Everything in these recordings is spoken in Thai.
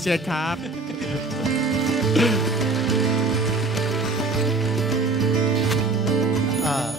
พี่เชษครับ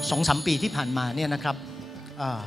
สองสามปีที่ผ่านมาเนี่ยนะครับอ่า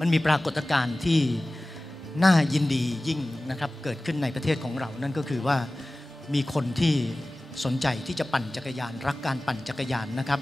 มันมีปรากฏการณ์ที่น่ายินดียิ่งนะครับเกิดขึ้นในประเทศของเรา นั่นก็คือว่ามีคนที่สนใจที่จะปั่นจักรยาน รักการปั่นจักรยานนะครับ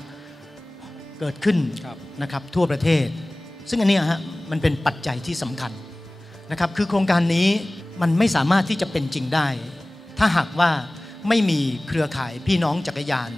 เกิดขึ้นครับนะครับทั่วประเทศ ซึ่งอันเนี้ยฮะมันเป็นปัจจัยที่สำคัญนะครับคือโครงการนี้ มันไม่สามารถที่จะเป็นจริงได้ ถ้าหากว่าไม่มีเครือข่ายพี่น้องจักรยาน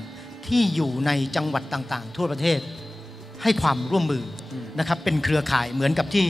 ที่อยู่ในจังหวัดต่างๆ ทั่วประเทศ ให้ความร่วมมืออนะครับ เป็นเครือข่ายเหมือนกับที่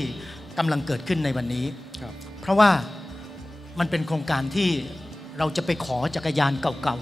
กำลังเกิดขึ้นในวันนี้ครับเพราะว่ามันเป็นโครงการที่เราจะไปขอจักรยานเก่า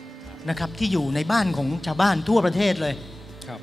ๆนะครับ ที่อยู่ในบ้านของชาวบ้านทั่วประเทศเลยครับ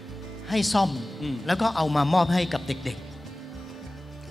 ให้ซ่อมอืมแล้วก็เอามามอบให้กับเด็กๆ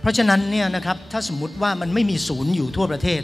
เพราะฉะนั้นเนี่ยนะครับถ้าสมมุติว่ามันไม่มีศูนย์อยู่ทั่วประเทศ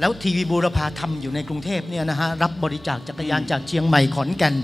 แล้วทีวีบูรพาทำอยู่ในกรุงเทพเนี่ยนะฮะรับบริจาคจักรยานจากเชียงใหม่ขอนแก่น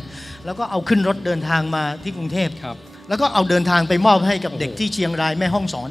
แล้วก็เอาขึ้นรถเดินทางมาที่กรุงเทพครับแล้วก็เอาเดินทางไปมอบให้กับโอ้โหเด็กที่เชียงรายแม่ห้องสอน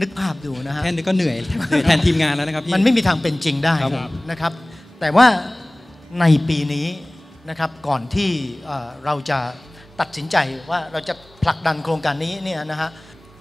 นึกภาพดูนะฮะแค่นี้ก็เหนื่อยเหนื่อยแทนทีมงานแล้วนะครับพี่มันไม่มีทางเป็นจริงได้ครับผมนะครับ แต่ว่าในปีนี้นะครับก่อนที่เอ่อเราจะตัดสินใจว่าเราจะผลักดันโครงการนี้เนี่ยนะฮะ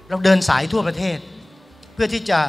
เราเดินสายทั่วประเทศ เพื่อที่จะ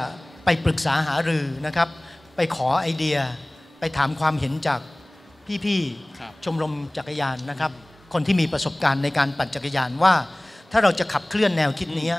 ไปปรึกษาหารือนะครับ ไปขอไอเดีย ไปถามความเห็นจากพี่ครับๆชมรมจักรยานนะครับ คนที่มีประสบการณ์ในการปั่นจักรยานว่า ถ้าเราจะขับเคลื่อนแนวคิดนี้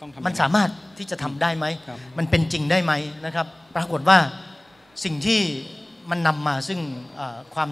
ต้องทำมันสามารถที่จะทำได้ไหมครับมันเป็นจริงได้ไหมนะครับ ปรากฏว่าสิ่งที่มันนำมาซึ่งเอ่อความ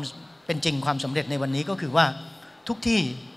เป็นจริงความสำเร็จในวันนี้ก็คือว่าทุกที่อืม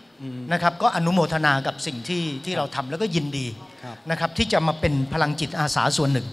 นะครับก็อนุโมทนากับสิ่งที่ที่เราทำแล้วก็ยินดีครับนะครับที่จะมาเป็นพลังจิตอาสาส่วนหนึ่ง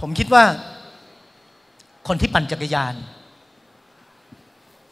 ผมคิดว่า คนที่ปั่นจักรยาน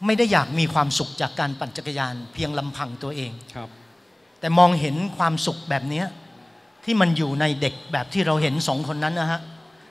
ไม่ได้อยากมีความสุขจากการปั่นจักรยาน เพียงลำพังตัวเองครับ แต่มองเห็นความสุขแบบเนี้ยที่มันอยู่ในเด็กแบบที่เราเห็นสองคนนั้นนะฮะ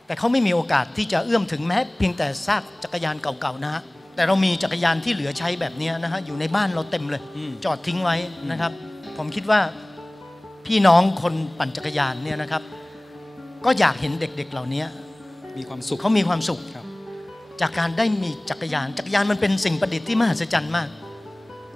แต่เขาไม่มีโอกาสที่จะเอื้อมถึงแม้เพียงแต่ซากจักรยานเก่าๆนะฮะ แต่เรามีจักรยานที่เหลือใช้แบบเนี้ยนะฮะอยู่ในบ้านเราเต็มเลยอืมจอดทิ้งไว้นะครับ ผมคิดว่าพี่น้องคนปั่นจักรยานเนี่ยนะครับ ก็อยากเห็นเด็ก ๆ เหล่านี้มีความสุขเขามีความสุขครับจากการได้มีจักรยาน จักรยานมันเป็นสิ่งประดิษฐ์ที่มหัศจรรย์มาก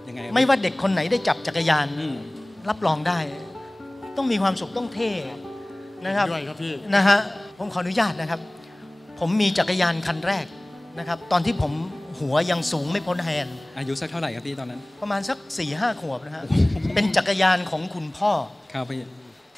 ยังไงครับไม่ว่าเด็กคนไหนได้จับจักรยานอืมรับรองได้ ต้องมีความสุขต้องเท่นะครับด้วยครับพี่นะฮะผมขออนุญาตนะครับ ผมมีจักรยานคันแรกนะครับ ตอนที่ผม หัวยังสูงไม่พ้นแฮนด์อายุสักเท่าไหร่ครับพี่ตอนนั้น ประมาณสัก4ี่ห้าขวบนะฮะ เป็นจักรยานของคุณพ่อ ครับพี่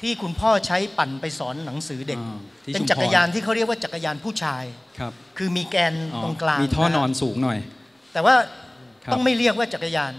ที่คุณพ่อใช้ปั่นไปสอนหนังสือเด็ก อ่าที่เป็นชุมพจักรยานที่เขาเรียกว่าจักรยานผู้ชาย ครับคือมีแกนอ๋อตรงกลางมีท่อนอนะฮะสูงหน่อย แต่ว่าครับ ต้องไม่เรียกว่าจักรยาน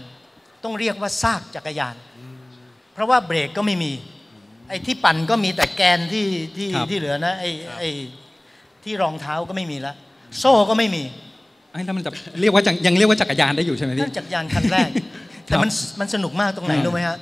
ต้องเรียกว่าซากจักรยาน เพราะว่าเบรกก็ไม่มี ไอ้ที่ปั่นก็มีแต่แกนที่ที่ครับ ที่เหลือนะไอ้ไอ้ที่รองเท้าก็ไม่มีละ โซ่ก็ไม่มีไอ้ แล้วมันจะเรียกว่าจักยังเรียกว่าจักรยานได้อยู่ใช่ไหมพี่นั่นจักรยานคันแรก แต่มันมันสนุกมากตรงไหนอ่ารู้รู้ไหมฮะ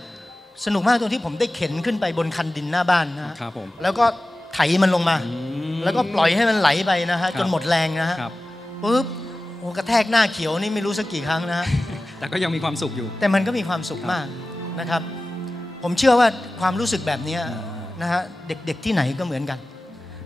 สนุกมากตรงที่ผมได้เข็นขึ้นไปบนคันดินหน้าบ้านนะฮะครับผมแล้วก็ไถมันลงมาอืมแล้วก็ปล่อยให้มันไหลไปนะฮะครับจนหมดแรงนะฮะครับปุ๊บโอ้กระแทกหน้าเขียวนี่ไม่รู้สักกี่ครั้งนะฮะแต่ก็ยังมีความสุขอยู่ แต่มันก็มีความสุขครับมากนะครับ ผมเชื่อว่าความรู้สึกแบบเนี้ยนะฮะเด็กๆที่ไหนก็เหมือนกัน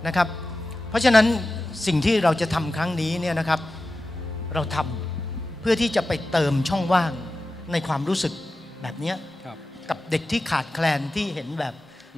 นะครับ เพราะฉะนั้นสิ่งที่เราจะทำครั้งนี้เนี่ยนะครับ เราทำเพื่อที่จะไปเติมช่องว่างในความรู้สึกแบบเนี้ยครับกับเด็กที่ขาดแคลนที่เห็นแบบ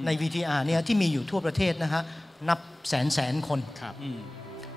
ใน VTR เนี่ยที่มีอยู่ทั่วประเทศนะฮะนับแสนแสนคนครับอืม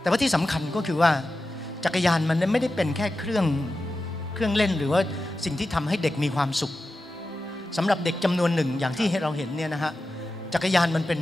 แต่ว่าที่สำคัญก็คือว่าจักรยานมันไม่ได้เป็นแค่เครื่องเครื่องเล่นหรือว่าสิ่งที่ทำให้เด็กมีความสุขสำหรับเด็กจำนวนหนึ่งอย่างที่เราเห็นเนี่ยนะฮะจักรยานมันเป็น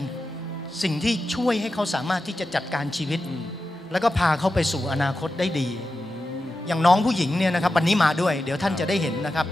สิ่งที่ช่วยให้เขาสามารถที่จะจัดการชีวิตอืมแล้วก็พาเขาไปสู่อนาคตได้ดี อย่างน้องผู้หญิงเนี่ยนะครับวันนี้มาด้วย เดี๋ยวท่านจะได้เห็นนะครับ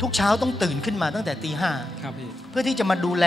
ทุกเช้าต้องตื่นขึ้นมาตั้งแต่ตีห้าครับพี่เพื่อที่จะมาดูแล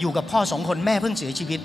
อยู่กับพ่อสองคนแม่เพิ่งเสียชีวิต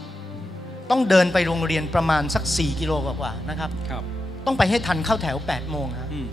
ต้องเดินไปโรงเรียนประมาณสัก 4 กิโลกว่าๆนะครับครับ ต้องไปให้ทันเข้าแถว8โมงฮะอืม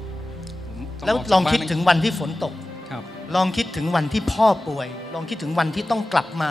ผมต้แล้วกลองจากคิดบ้านถึงวันที่ฝนตกครับลองคิดถึงวันที่พ่อป่วย ลองคิดถึงวันที่ต้องกลับมา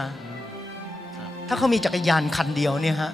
ครับถ้าเขามีจักรยานคันเดียวเนี่ยฮะ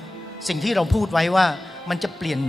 สิ่งที่เราพูดไว้ว่ามันจะเปลี่ยน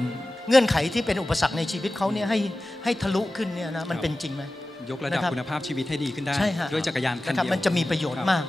เงื่อนไขที่เป็นอุปสรรคในชีวิตเขาเนี่ยให้ให้ทะลุขึ้นเนี่ยนะมันเป็นจริงไหมยกระดับนะครับคุณภาพชีวิตให้ดีขึ้นได้ใช่ฮะด้วยจักรยานคันนะครับเดียวมันจะมีประโยชครัน์บมาก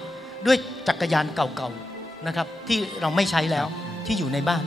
ด้วยจักรยานเก่าๆนะครับ ที่เราไม่ใช้แล้วครับที่อยู่ในบ้าน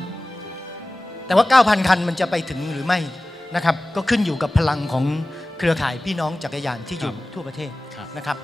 แต่ว่า 9,000 คันมันจะไปถึงหรือไม่นะครับ ก็ขึ้นอยู่กับพลังของเครือข่ายพี่น้องจักรยานที่อยู่ครับทั่วประเทศครับนะครับ